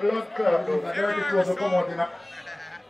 blood clot, though. The dirty clothes will come out in a...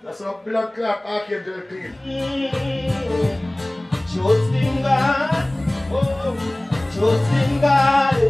That's a blood clot archangel clean. Trust in God. Oh, trust in God.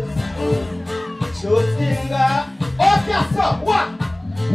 Trust in God. Oh, yes, sir. What?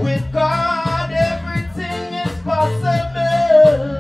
With God, everything is possible.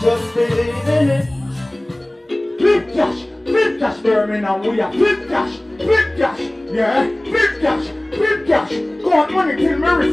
Just believe in it. Flip cash, flip cash, Birmingham, we are flip cash, flip cash, yeah,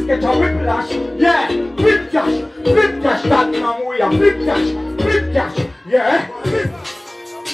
get a whiplash, yeah, flip cash, flip cash, that man, we are flip cash, flip cash, yeah. Flip.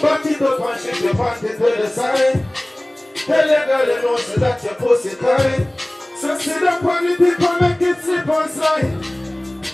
Back it up and shake your panty to the side. Tell your girl you know so that your pussy tight. So sit up on the tip and make it slip and slide.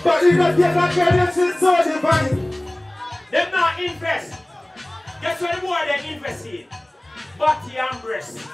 Body that get that girl, yes, it's so divine. Them not invest. Guess what the boy they invest in? Body and breast.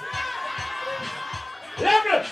Level.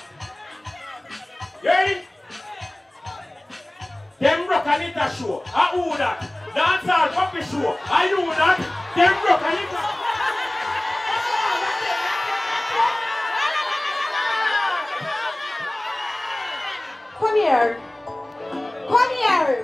You ready? Them rock and it a show. I who that? All puppy show. I you that? Them rock and it a Come here. Come here.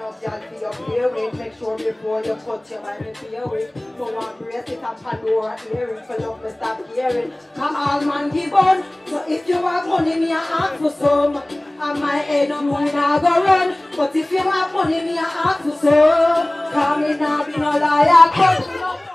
Make sure before you touch your mind, be awake. No one brace it up Pandora earring. For love, me stop hearing. Come on, man, give on. So if you money, me a ask for some. And my head, you not go run. But if you have money, me a ask for some. Come in now, be no liar.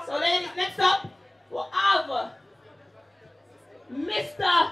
So ladies, next up, we have Mr.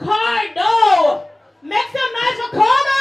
Cardo. Make some noise for Cardo.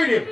Him.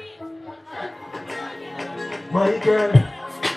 My girl,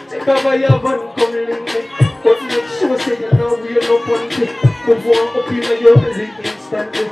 take over your van, come link me. But make sure say you know we are no punty. Move on up your belly instantly.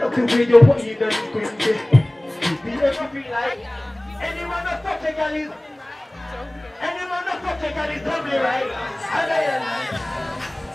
Look at where you wine and quinty. Keep it up, keep it like. Anyone that touch a girl is. Anyone that touch a girl is probably right. And I am like.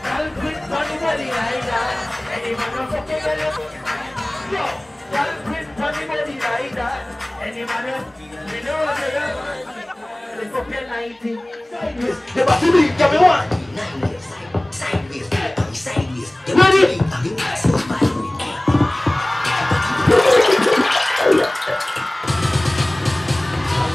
Girl, quit funny body like that. Anyone that touch a girl is. Yo, girl, quit funny body like that. Anyone that. You know what I am. Lift up your 90. Sideways. The beat, give me one. When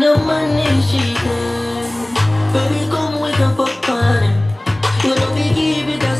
the money she can Baby come we can fuck on it You know me give it a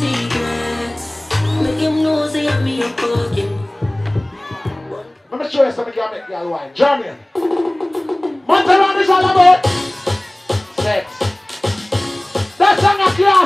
Make him know say I'm a fucking Let me show you something can make y'all wine. German.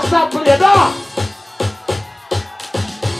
Stop play, dog.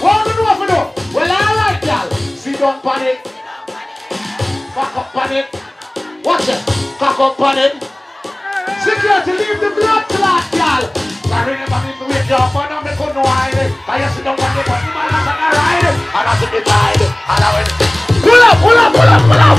What do you know know? Well, I like y'all. See, don't panic. Fuck up panic. Watch it. Cock up panic. Security, leave the blood clot, y'all. I remember me to wake you up and hide. I used don't ride. Be pull up, pull up, pull up, pull up.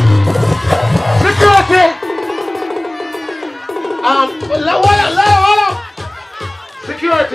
Um,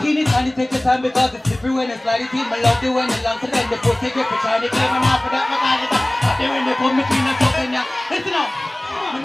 Teeny tiny take your time because it's slippery when it's sliding team. I love the when it long so then the pussy grip it shiny claim I'm off for that my God it's up. But they when they put me between the something yeah. Listen now.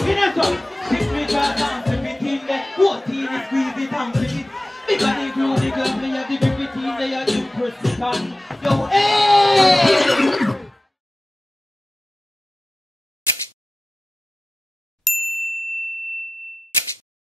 You know so. Six feet right now.